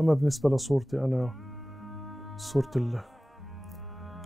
أما بالنسبة لصورتي أنا صورة الله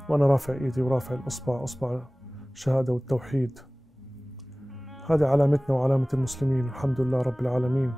وأنا رافع إيدي ورافع الإصبع إصبع الشهادة والتوحيد. هذه علامتنا وعلامة المسلمين الحمد لله رب العالمين.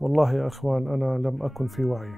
والله يا أخوان أنا لم أكن في وعي.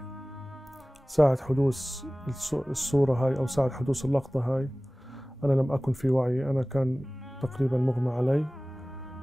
ساعة حدوث الصورة هاي أو ساعة حدوث اللقطة هاي أنا لم أكن في وعي. أنا كان تقريبا مغمى علي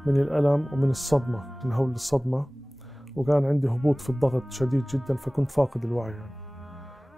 من الألم ومن الصدمة من هول الصدمة. وكان عندي هبوط في الضغط شديد جدا فكنت فاقد الوعي يعني.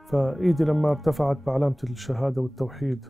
فإيدي لما ارتفعت بعلامة الشهادة والتوحيد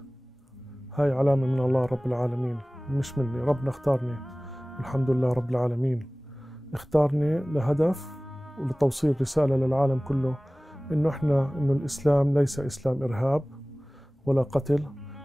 هاي علامة من الله رب العالمين مش مني. ربنا اختارني. الحمد لله رب العالمين. اختارني لهدف ولتوصيل رسالة للعالم كله إنه إحنا إنه الإسلام ليس إسلام إرهاب ولا قتل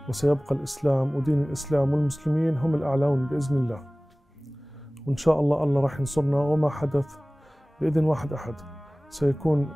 وسيبقى الإسلام ودين الإسلام والمسلمين هم الأعلون بإذن الله. وإن شاء الله الله راح ينصرنا وما حدث بإذن واحد أحد سيكون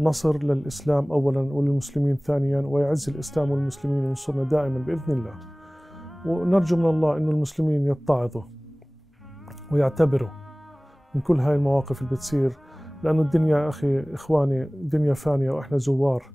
نصر للإسلام أولا وللمسلمين ثانيا ويعز الإسلام والمسلمين وينصرنا دائما بإذن الله. ونرجو من الله أن المسلمين يتعظوا ويعتبروا من كل هاي المواقف اللي بتصير لأنه الدنيا أخي إخواني دنيا فانية وإحنا زوار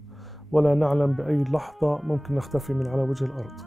ولا نعلم بأي لحظة ممكن نختفي من على وجه الأرض.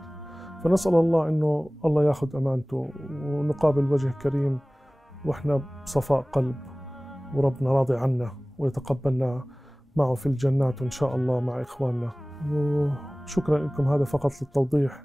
فنسأل الله أنه الله ياخذ أمانته ونقابل وجه كريم وإحنا بصفاء قلب. وربنا راضي عنا ويتقبلنا معه في الجنات إن شاء الله مع إخواننا. وشكرا لكم. هذا فقط للتوضيح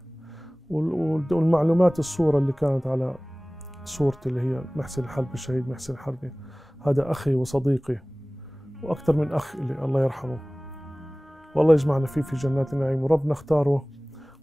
والمعلومات الصورة اللي كانت على صورتي اللي هي محسن الحربي الشهيد محسن الحربي. هذا أخي وصديقي وأكثر من أخ اللي الله يرحمه. والله يجمعنا فيه في جنات النعيم. وربنا اختاره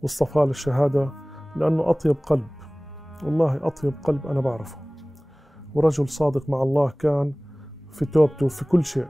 واصطفاه للشهادة لأنه أطيب قلب. والله أطيب قلب أنا بعرفه. ورجل صادق مع الله كان في توبته في كل شيء.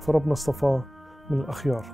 فربنا اصطفاه من الأخيار.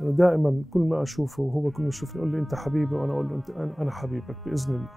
يعني دائما كل ما أشوفه وهو كل ما يشوفني يقول لي أنت حبيبي وأنا أقول له أنت أنا حبيبك بإذن الله.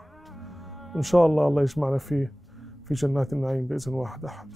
وإن شاء الله الله يجمعنا فيه في جنات النعيم بإذن واحد أحد.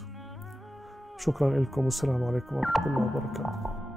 شكرا لكم والسلام عليكم ورحمة الله وبركاته.